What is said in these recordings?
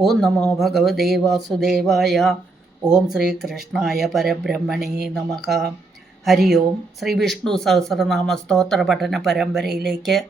ഓം നമോ ഭഗവതേ വാസുദേവായ. ഓം ശ്രീകൃഷ്ണായ പരബ്രഹ്മണേ നമഃ. ഹരി ഓം. ശ്രീ വിഷ്ണു സഹസ്രനാമ സ്തോത്ര പഠന പരമ്പരയിലേക്ക്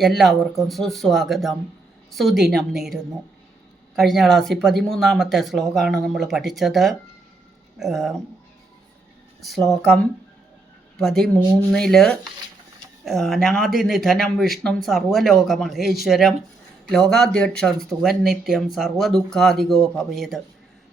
എല്ലാവർക്കും സുസ്വാഗതം. സുദിനം നേരുന്നു. കഴിഞ്ഞ ക്ലാസ്സിൽ പതിമൂന്നാമത്തെ ശ്ലോകമാണ് നമ്മൾ പഠിച്ചത്. ശ്ലോകം പതിമൂന്നിൽ അനാദിനിധനം വിഷ്ണു സർവലോക മഹേശ്വരം ലോകാധ്യക്ഷം സ്തുവൻ നിത്യം സർവദുഃഖാധികോ ഭവേത്.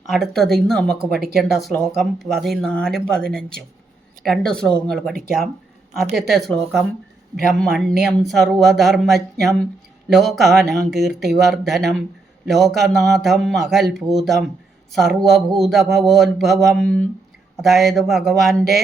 അടുത്തത് ഇന്ന് നമുക്ക് പഠിക്കേണ്ട ശ്ലോകം പതിനാലും പതിനഞ്ചും. രണ്ട് ശ്ലോകങ്ങൾ പഠിക്കാം. ആദ്യത്തെ ശ്ലോകം ബ്രഹ്മണ്യം സർവധർമ്മജ്ഞം ലോകാനാം കീർത്തിവർദ്ധനം ലോകനാഥം അകൽഭൂതം സർവഭൂതഭവോത്ഭവം അതായത് ഭഗവാന്റെ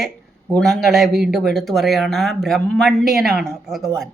ഗുണങ്ങളെ വീണ്ടും എടുത്തു പറയാണ് ബ്രഹ്മണ്യനാണ് ഭഗവാൻ.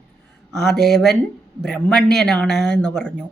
ആ ദേവൻ ബ്രഹ്മണ്യനാണ് എന്ന് പറഞ്ഞു.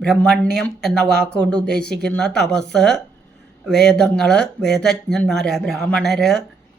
ബ്രഹ്മണ്യം എന്ന വാക്കുകൊണ്ട് ഉദ്ദേശിക്കുന്ന തപസ് വേദങ്ങൾ വേദജ്ഞന്മാർ ബ്രാഹ്മണർ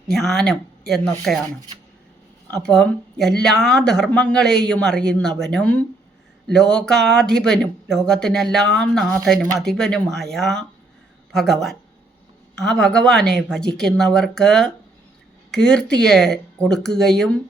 ജ്ഞാനം എന്നൊക്കെയാണ്. അപ്പം എല്ലാ ധർമ്മങ്ങളെയും അറിയുന്നവനും ലോകാധിപനും ലോകത്തിനെല്ലാം നാഥനും അധിപനുമായ ഭഗവാൻ. ആ ഭഗവാനെ ഭജിക്കുന്നവർക്ക് കീർത്തിയെ കൊടുക്കുകയും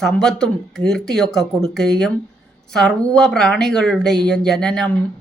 സമ്പത്തും കീർത്തിയൊക്കെ കൊടുക്കുകയും സർവ പ്രാണികളുടെയും ജനനം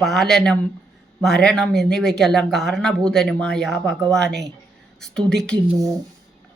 പാലനം മരണം എന്നിവയ്ക്കെല്ലാം കാരണഭൂതനുമായ ആ ഭഗവാനെ സ്തുതിക്കുന്നു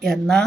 എന്ന്.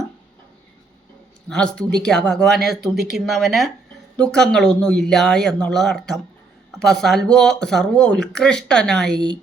ആ സ്തുതിക്ക് ആ ഭഗവാനെ സ്തുതിക്കുന്നവന് ദുഃഖങ്ങളൊന്നുമില്ല എന്നുള്ള അർത്ഥം. അപ്പോൾ സർവോ സർവ ഉത്കൃഷ്ടനായി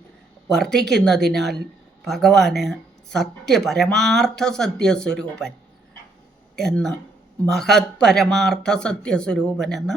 വർത്തിക്കുന്നതിനാൽ ഭഗവാന് സത്യ പരമാർത്ഥ സത്യസ്വരൂപൻ എന്ന്. മഹത് പരമാർത്ഥ സത്യസ്വരൂപൻ എന്ന്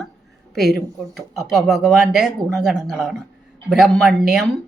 പേരും കൊടുത്തു. അപ്പോൾ ഭഗവാന്റെ ഗുണഗണങ്ങളാണ്. ബ്രഹ്മണ്യം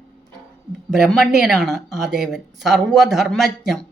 ബ്രഹ്മണ്യനാണ് ആ ദേവൻ. സർവധർമ്മജ്ഞം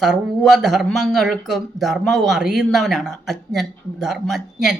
സർവധർമ്മങ്ങൾക്കും ധർമ്മവും അറിയുന്നവനാണ് അജ്ഞൻ ധർമ്മജ്ഞൻ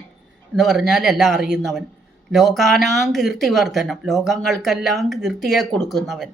എന്ന് പറഞ്ഞാൽ എല്ലാം അറിയുന്നവൻ. ലോകാനാം കീർത്തിവർദ്ധനം ലോകങ്ങൾക്കെല്ലാം കീർത്തിയെ കൊടുക്കുന്നവൻ.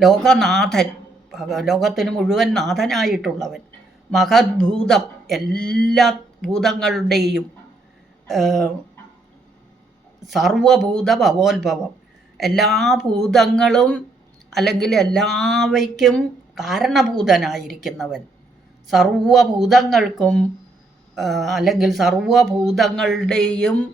ലോകനാഥൻ ലോകത്തിന് മുഴുവൻ നാഥനായിട്ടുള്ളവൻ. മഹദ്ഭൂതം എല്ലാ ഭൂതങ്ങളുടെയും സർവഭൂത ഭവോത്ഭവം എല്ലാ ഭൂതങ്ങളും അല്ലെങ്കിൽ എല്ലാവയ്ക്കും കാരണഭൂതനായിരിക്കുന്നവൻ. സർവഭൂതങ്ങൾക്കും അല്ലെങ്കിൽ സർവഭൂതങ്ങളുടെയും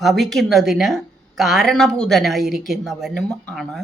ഭവിക്കുന്നതിന് കാരണഭൂതനായിരിക്കുന്നവനും ആണ്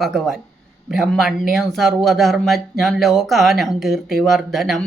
ഭഗവാൻ. ബ്രഹ്മണ്യം സർവധർമ്മജ്ഞം ലോകാനാം കീർത്തിവർദ്ധനം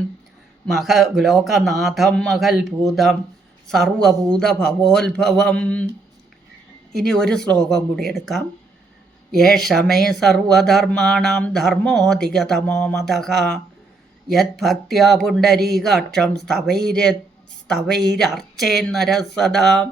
മഹ ലോകനാഥം മഹൽഭൂതം സർവഭൂത ഭവോത്ഭവം ഇനി ഒരു ശ്ലോകം കൂടി എടുക്കാം. യേഷമേ സർവധർമാണം ധർമ്മോധികതമോ മത യത്ഭക്തിയാ പുണ്ടരീകാക്ഷം സ്തവൈര സ്തവൈരർച്ചേന്നരസദാ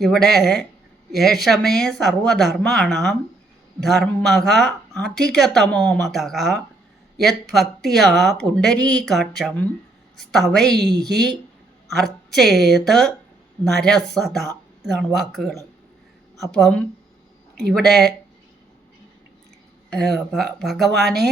ഇവിടെ യേഷമേ സർവധർമാണം ധർമ്മ അധികതമോ മതഃ യദ്ഭക്തിയാ പുണ്ടരീകാക്ഷം സ്തവൈഹി അർച്ചേത് നരസത ഇതാണ് വാക്കുകൾ അപ്പം ഇവിടെ ഭഗവാനെ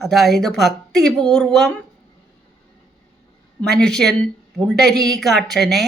അതായത് ഭക്തിപൂർവം മനുഷ്യൻ പുണ്ടരീകാക്ഷനെ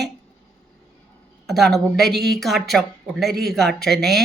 അതാണ് പുണ്ടരീകാക്ഷം പുണ്ടരീകാക്ഷനെ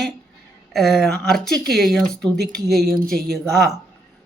അർച്ചിക്കുകയും സ്തുതിക്കുകയും ചെയ്യുക.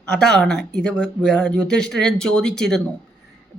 അതാണ്. ഇത് യുധിഷ്ഠിരൻ ചോദിച്ചിരുന്നു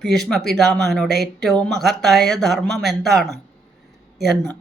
ഭീഷ്മ പിതാമഹനോട് ഏറ്റവും മഹത്തായ ധർമ്മം എന്താണ് എന്ന്.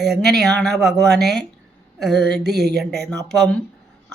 എങ്ങനെയാണ് ഭഗവാനെ ഇത് ചെയ്യേണ്ടതെന്ന്. അപ്പം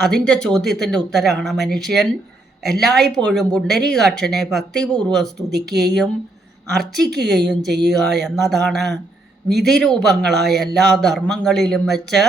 അതിന്റെ ചോദ്യത്തിന്റെ ഉത്തരമാണ് മനുഷ്യൻ എല്ലായ്പ്പോഴും പുണ്ടരീകാക്ഷനെ ഭക്തിപൂർവം സ്തുതിക്കുകയും അർച്ചിക്കുകയും ചെയ്യുക എന്നതാണ് വിധിരൂപങ്ങളായ എല്ലാ ധർമ്മങ്ങളിലും വെച്ച്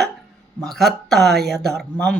മഹത്തായ ധർമ്മം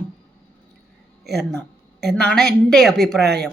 എന്ന്. എന്നാണ് എന്റെ അഭിപ്രായം.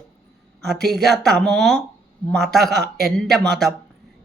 അധിക തമോ മതഹ എന്റെ മതം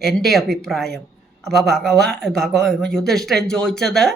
എന്റെ അഭിപ്രായം. അപ്പോൾ ഭഗവാൻ ഭഗവ യുധിഷ്ഠൻ ചോദിച്ചത്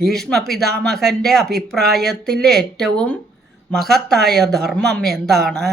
ഭീഷ്മ പിതാമഹന്റെ അഭിപ്രായത്തിൽ ഏറ്റവും മഹത്തായ ധർമ്മം എന്താണ്?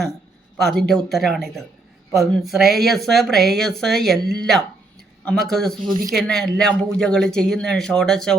അപ്പം അതിന്റെ ഉത്തരമാണിത് അപ്പം ശ്രേയസ് പ്രേയസ് എല്ലാം നമുക്ക് സ്തുതിക്കുന്ന എല്ലാം പൂജകൾ ചെയ്യുന്ന ഷോഡശ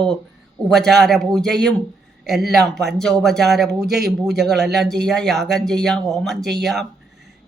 ഉപചാര പൂജയും എല്ലാം പഞ്ചോപചാര പൂജയും പൂജകളെല്ലാം ചെയ്യാം യാഗം ചെയ്യാം ഹോമം ചെയ്യാം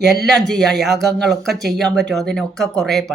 എല്ലാം ചെയ്യാം യാഗങ്ങളൊക്കെ ചെയ്യാൻ പറ്റും. അതിനൊക്കെ കുറേ പ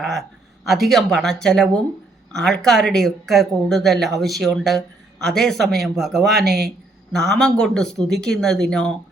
അധികം പണച്ചെലവും ആൾക്കാരുടെയൊക്കെ കൂടുതൽ ആവശ്യമുണ്ട്. അതേസമയം ഭഗവാനെ നാമം കൊണ്ട് സ്തുതിക്കുന്നതിനോ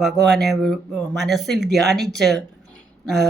ഭഗവാനെ മനസ്സിൽ ധ്യാനിച്ച്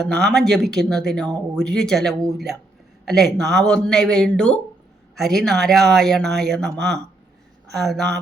നാമം ജപിക്കുന്നതിനോ ഒരു ചെലവുമില്ല. അല്ലേ? നാവൊന്നേ വേണ്ടു. ഹരിനാരായണായ നമ.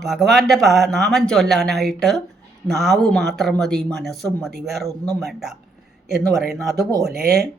ഭഗവാന്റെ നാമം ചൊല്ലാനായിട്ട് നാവ് മാത്രം മതി മനസ്സും മതി വേറെ ഒന്നും വേണ്ട എന്ന് പറയുന്നത് അതുപോലെ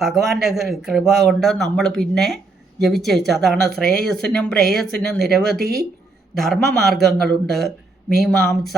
ഭഗവാന്റെ കൃപ കൊണ്ട് നമ്മൾ പിന്നെ ജപിച്ച് വെച്ചു. അതാണ് ശ്രേയസിനും പ്രേയസിനും നിരവധി ധർമ്മമാർഗങ്ങളുണ്ട്. മീമാംസ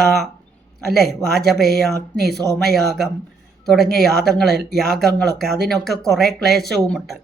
അല്ലേ? വാജപേയ അഗ്നി സോമയാഗം തുടങ്ങിയ യാഗങ്ങൾ യാഗങ്ങളൊക്കെ. അതിനൊക്കെ കുറേ ക്ലേശവുമുണ്ട്.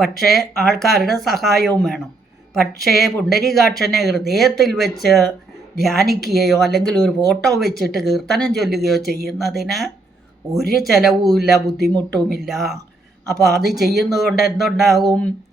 പക്ഷേ ആൾക്കാരുടെ സഹായവും വേണം. പക്ഷേ പുണ്ടരീകാക്ഷനെ ഹൃദയത്തിൽ വെച്ച് ധ്യാനിക്കുകയോ അല്ലെങ്കിൽ ഒരു ഫോട്ടോ വെച്ചിട്ട് കീർത്തനം ചൊല്ലുകയോ ചെയ്യുന്നതിന് ഒരു ചിലവുമില്ല ബുദ്ധിമുട്ടുമില്ല. അപ്പോൾ അത് ചെയ്യുന്നതുകൊണ്ട് എന്തുണ്ടാകും?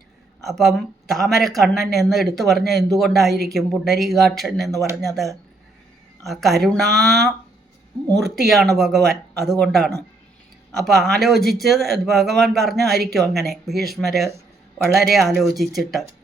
അപ്പം താമരക്കണ്ണൻ എന്ന് എടുത്തു പറഞ്ഞ എന്തുകൊണ്ടായിരിക്കും പുണ്ടരീകാക്ഷൻ എന്ന് പറഞ്ഞത്? ആ കരുണാമൂർത്തിയാണ് ഭഗവാൻ അതുകൊണ്ടാണ്. അപ്പോൾ ആലോചിച്ച് ഭഗവാൻ പറഞ്ഞായിരിക്കും അങ്ങനെ. ഭീഷ്മർ വളരെ ആലോചിച്ചിട്ട്.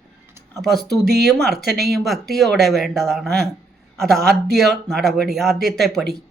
അപ്പോൾ സ്തുതിയും അർച്ചനയും ഭക്തിയോടെ വേണ്ടതാണ്. അത് ആദ്യ നടപടി ആദ്യത്തെ പടി.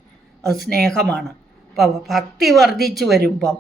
അത് സ്നേഹമാണ്. അപ്പോൾ ഭക്തി വർദ്ധിച്ചു വരുമ്പം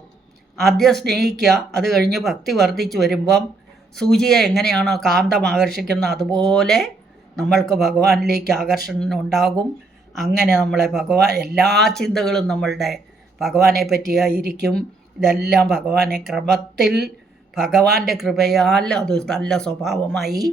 ആദ്യം സ്നേഹിക്കുക അത് കഴിഞ്ഞ് ഭക്തി വർദ്ധിച്ചു വരുമ്പം സൂചിയെ എങ്ങനെയാണോ കാന്തം ആകർഷിക്കുന്നത് അതുപോലെ നമ്മൾക്ക് ഭഗവാനിലേക്ക് ആകർഷണം ഉണ്ടാകും. അങ്ങനെ നമ്മളെ ഭഗവാൻ എല്ലാ ചിന്തകളും നമ്മളുടെ ഭഗവാനെ പറ്റിയായിരിക്കും. ഇതെല്ലാം ഭഗവാനെ ക്രമത്തിൽ ഭഗവാന്റെ കൃപയാൽ അത് നല്ല സ്വഭാവമായി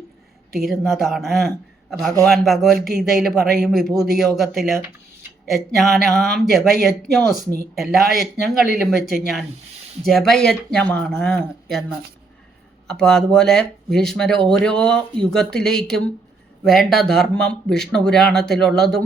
തീരുന്നതാണ്. ഭഗവാൻ ഭഗവത്ഗീതയിൽ പറയും വിഭൂതി യോഗത്തിൽ യജ്ഞാനാം ജപയജ്ഞോസ്മി. എല്ലാ യജ്ഞങ്ങളിലും വെച്ച് ഞാൻ ജപയജ്ഞമാണ് എന്ന്. അപ്പോൾ അതുപോലെ ഭീഷ്മർ ഓരോ യുഗത്തിലേക്കും വേണ്ട ധർമ്മം വിഷ്ണു പുരാണത്തിലുള്ളതും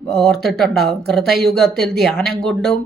ഓർത്തിട്ടുണ്ടാകും കൃതയുഗത്തിൽ ധ്യാനം കൊണ്ടും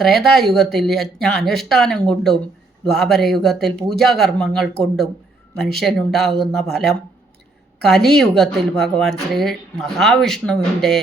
ത്രേതായുഗത്തിൽ യജ്ഞ അനുഷ്ഠാനം കൊണ്ടും ദ്വാപരയുഗത്തിൽ പൂജാകർമ്മങ്ങൾ കൊണ്ടും മനുഷ്യനുണ്ടാകുന്ന ഫലം. കലിയുഗത്തിൽ ഭഗവാൻ ശ്രീ മഹാവിഷ്ണുവിന്റെ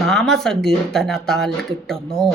നാമസങ്കീർത്തനത്താൽ കിട്ടുന്നു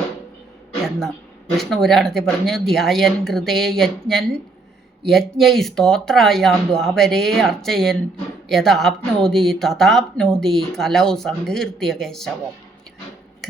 എന്ന് വിഷ്ണു പുരാണത്തിൽ പറഞ്ഞ് ധ്യായൻ കൃതേ യജ്ഞൻ യജ്ഞൈ സ്തോത്രായാം ദ്വാപരേ അർച്ചയൻ യഥാപ്നോതി തഥാപ്നോതി കലൗ സങ്കീർത്തിയ കേശവം.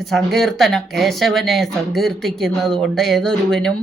സങ്കീർത്തന കേശവനെ സങ്കീർത്തിക്കുന്നത് കൊണ്ട് ഏതൊരുവനും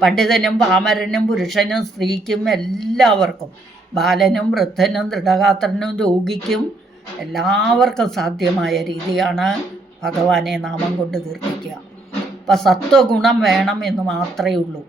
പണ്ഡിതനും പാമരനും പുരുഷനും സ്ത്രീക്കും എല്ലാവർക്കും. ബാലനും വൃദ്ധനും ദൃഢഗാത്രനും രോഗിക്കും എല്ലാവർക്കും സാധ്യമായ രീതിയാണ് ഭഗവാനെ നാമം കൊണ്ട് കീർത്തിക്കുക അപ്പം സത്വഗുണം വേണം എന്ന് മാത്രമേ ഉള്ളൂ.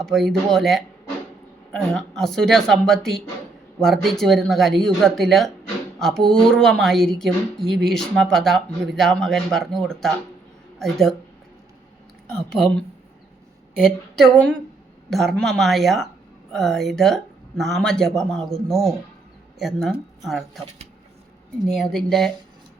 അപ്പോൾ ഇതുപോലെ അസുര സമ്പത്തി വർദ്ധിച്ചു വരുന്ന കലിയുഗത്തിൽ അപൂർവമായിരിക്കും ഈ ഭീഷ്മ പദ പിതാമകൻ പറഞ്ഞു കൊടുത്ത ഇത്. അപ്പം ഏറ്റവും ധർമ്മമായ ഇത് നാമജപമാകുന്നു എന്ന് അർത്ഥം. ഇനി അതിന്റെ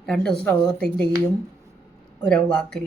രണ്ട് ശ്ലോകത്തിന്റെയും ഒരു വാക്കിൽ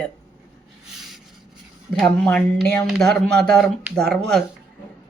ബ്രഹ്മണ്യം ധർമ്മധർമ്മ ധർമ്മ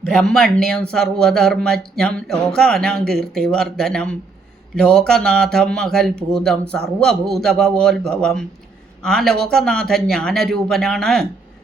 ബ്രഹ്മണ്യം സർവധർമ്മജ്ഞം ലോകാനാം കീർത്തിവർദ്ധനം ലോകനാഥം മഹൽഭൂതം സർവഭൂതഭവോത്ഭവം. ആ ലോകനാഥൻ ജ്ഞാനരൂപനാണ്.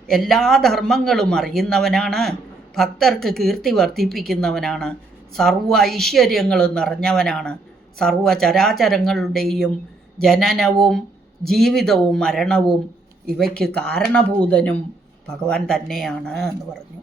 എല്ലാ ധർമ്മങ്ങളും അറിയുന്നവനാണ് ഭക്തർക്ക് കീർത്തി വർദ്ധിപ്പിക്കുന്നവനാണ് സർവ ഐശ്വര്യങ്ങളും നിറഞ്ഞവനാണ്. സർവ ചരാചരങ്ങളുടെയും ജനനവും ജീവിതവും മരണവും ഇവയ്ക്ക് കാരണഭൂതനും ഭഗവാൻ തന്നെയാണ് എന്ന് പറഞ്ഞു.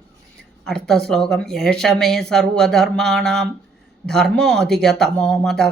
അടുത്ത ശ്ലോകം യേഷമേ സർവധർമാണാം ധർമ്മോധിക തമോമത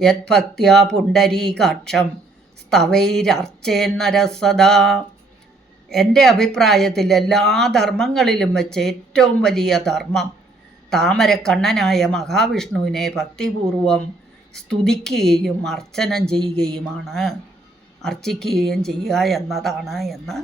യത്ഭക്തിയ പുണ്ടരീകാക്ഷം സ്തവൈരർച്ചേന്നരസദാ. എന്റെ അഭിപ്രായത്തിൽ എല്ലാ ധർമ്മങ്ങളിലും വെച്ച് ഏറ്റവും വലിയ ധർമ്മം താമരക്കണ്ണനായ മഹാവിഷ്ണുവിനെ ഭക്തിപൂർവം സ്തുതിക്കുകയും അർച്ചനം ചെയ്യുകയുമാണ്. അർച്ചിക്കുകയും ചെയ്യുക എന്നതാണ് എന്ന്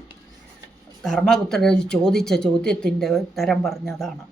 ധർമ്മപുത്രർ ചോദിച്ച ചോദ്യത്തിന്റെ ഉത്തരം പറഞ്ഞതാണ്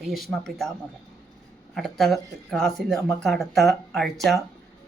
ഭീഷ്മ പിതാമഹൻ. അടുത്ത ക്ലാസ്സിൽ നമുക്ക് അടുത്ത ആഴ്ച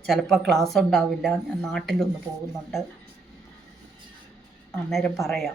ചിലപ്പോൾ ക്ലാസ് ഉണ്ടാവില്ല ഞാൻ നാട്ടിലൊന്ന് പോകുന്നുണ്ട്. അന്നേരം പറയാം.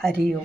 ഹരിയോ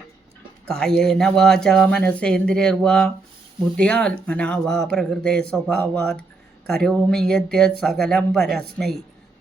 കായേന വാച മനസേന്ദ്രിയർവാ. ബുദ്ധിയാത്മനാ വാ പ്രകൃതേ സ്വഭാവാത്. കരോമി യദ്യ സകലം പരസ്മൈ.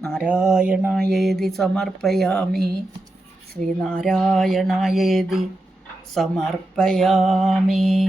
നാരായണായേതി സമർപ്പയാമി. ശ്രീനാരായണായേതി സമർപ്പയാമി.